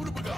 Urubaga!